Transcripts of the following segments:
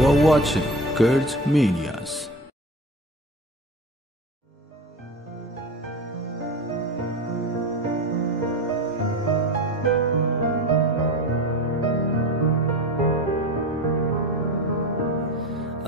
You're watching Kurds Manias.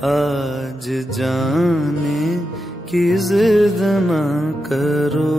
आज जाने की जिद ना करो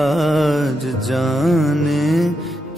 आज जाने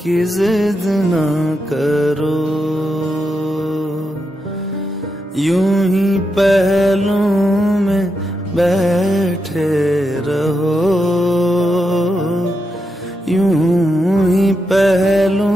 की जिद ना करो यूँ ही पहलू में बैठे रहो। यूँ ही पहलू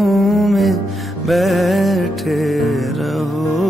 में बैठे रहो।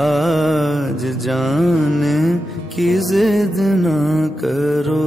आज जाने की जिद ना करो।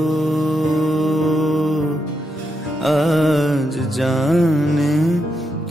आज जाने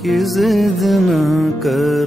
की जिद ना करो।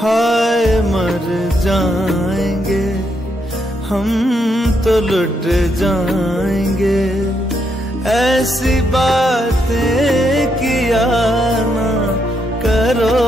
हाय मर जाएँगे, हम तो लुट जाएँगे। ऐसी बातें किया ना करो,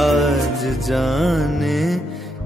आज जाने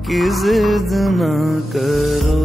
की जिद ना करो।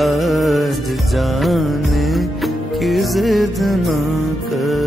आज जाने की जिद ना करो।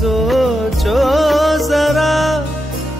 सोचो जरा,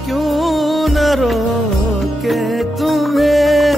क्यों न रोके तुम्हें?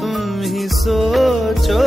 तुम ही सोचो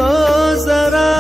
जरा,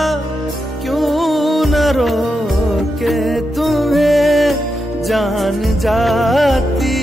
क्यों न रोके तुम्हें? जान जाती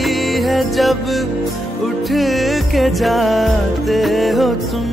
है जब उठ के जाते हो तुम।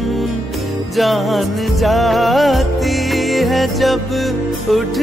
जान जाती है जब उठ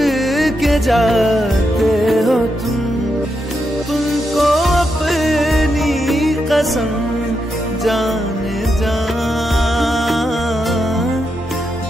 के जाते हो तुम। तुमको अपनी कसम जान जा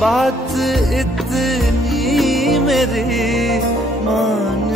बात इतनी मेरी मान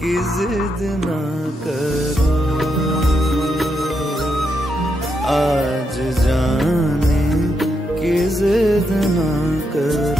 की जिद ना करो। आज जाने की जिद ना करो।